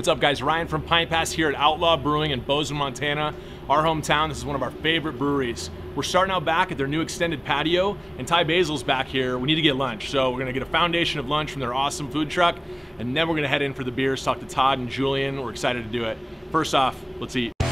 What's up guys, Ryan from PintPass here at Outlaw Brewing in Bozeman, Montana. Our hometown, this is one of our favorite breweries. We're starting out back at their new extended patio and Ty Basil's back here. We need to get lunch. So we're gonna get a foundation of lunch from their awesome food truck and then we're gonna head in for the beers, talk to Todd and Julian. We're excited to do it. First off, let's eat. I'm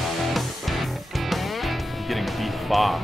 getting beef pho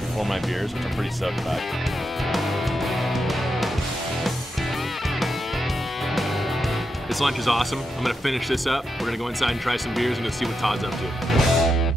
before my beers, which I'm pretty stoked about. This lunch is awesome. I'm gonna finish this up. We're gonna go inside and try some beers and go see what Todd's up to.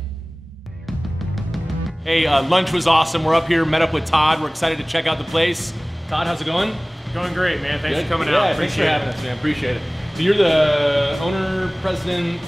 Hey, uh, lunch was awesome. We're up here, met up with Todd. We're excited to check out the place. Todd, how's it going? Going great, man. Thanks Good? for coming yeah, out. thanks for Appreciate it. having us, man. Appreciate it. So you're the owner, president,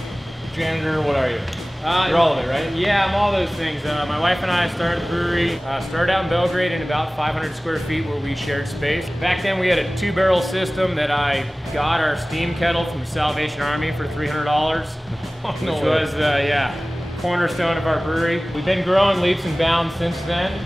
janitor. What are you? Uh, you're all of it, right? Yeah, I'm all those things. Uh, my wife and I started the brewery. Uh, started out in Belgrade in about 500 square feet where we shared space. Back then we had a two barrel system that I got our steam kettle from the Salvation Army for $300, Oh, which way. was, uh, yeah, cornerstone of our brewery. We've been growing leaps and bounds since then.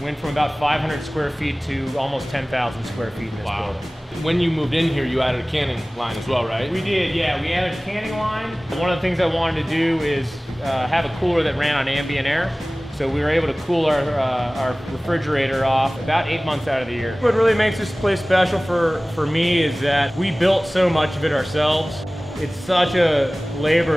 Went from about 500 square feet to almost 10,000 square feet in this Wow. building. When you moved in here, you added a canning line as well, right? We did, yeah. We added a canning line. One of the things I wanted to do is uh, have a cooler that ran on ambient air. So we were able to cool our, uh, our refrigerator off about eight months out of the year. What really makes this place special for, for me is that we built so much of it ourselves. It's such a labor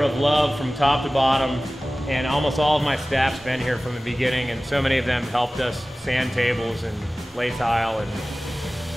of love from top to bottom. And almost all of my staff's been here from the beginning, and so many of them helped us sand tables and lay tile and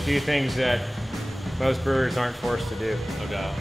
do things that most brewers aren't forced to do. No doubt.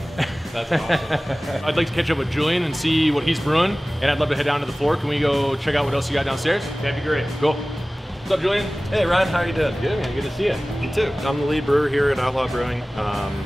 That's awesome. I'd like to catch up with Julian and see what he's brewing, and I'd love to head down to the floor. Can we go check out what else you got downstairs? That'd be great. Cool. What's up, Julian? Hey Ryan, how you doing? Good, man. Good to see you. You too. I'm the lead brewer here at Outlaw Brewing. Um,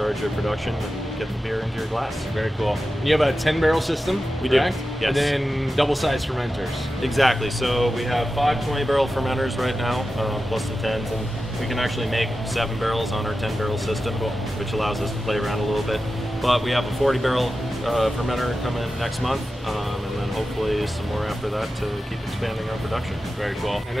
I'm in charge of production and get the beer into your glass. Very cool. And you have a 10 barrel system, We do, correct? yes. And then double sized fermenters. Exactly. So we have five 20 barrel fermenters right now, uh, plus the 10s, and we can actually make seven barrels on our 10 barrel system, which allows us to play around a little bit. But we have a 40 barrel uh, fermenter coming next month, um, and then hopefully some more after that to keep expanding our production. Very cool. I know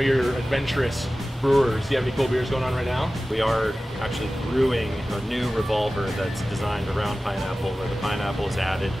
you're adventurous brewers. Do you have any cool beers going on right now? We are actually brewing a new revolver that's designed around pineapple, where the pineapple is added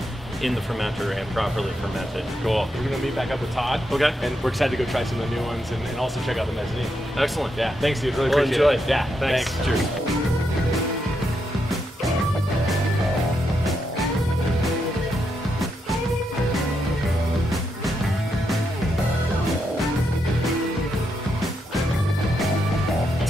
in the fermenter and properly fermented. Cool. We're gonna meet back up with Todd. Okay. And we're excited to go try some of the new ones and, and also check out the mezzanine. Excellent. Yeah. Thanks, dude. Really Well, appreciate enjoy. it. Yeah. Thanks. Cheers.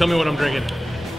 Tell me what I'm drinking.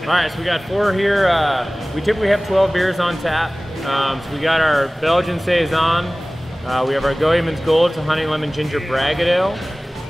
All right, so we got four here. Uh, we typically have 12 beers on tap. Um, so we got our Belgian Saison. Uh, we have our Goemans Gold, it's a honey lemon ginger braggot ale.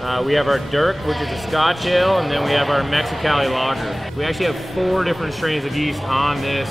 Uh, we have our Dirk, which is a Scotch ale, and then we have our Mexicali Lager. We actually have four different strains of yeast on this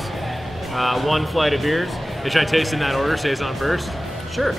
uh, one flight of beers. Should I taste in that order? Saison first. Sure.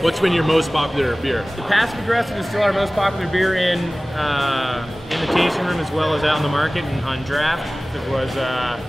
What's been your most popular beer? The Passive Aggressive is still our most popular beer in uh, in the tasting room as well as out in the market and on draft. It was uh,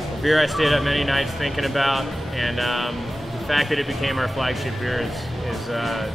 a beer I stayed up many nights thinking about, and um, the fact that it became our flagship beer is, is uh,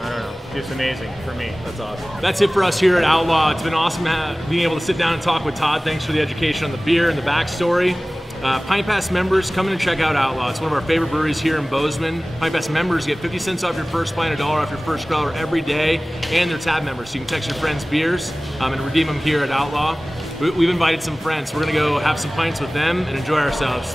I don't know, just amazing for me. That's awesome. That's it for us here at Outlaw. It's been awesome being able to sit down and talk with Todd. Thanks for the education on the beer and the backstory. Uh, Pint Pass members, come in and check out Outlaw. It's one of our favorite breweries here in Bozeman. Pint Pass members get 50 cents off your first pint, a dollar off your first growler every day, and they're tab members, so you can text your friends beers um, and redeem them here at Outlaw. We- We've invited some friends. We're gonna go have some pints with them and enjoy ourselves.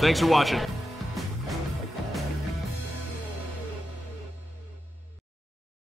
Thanks for watching.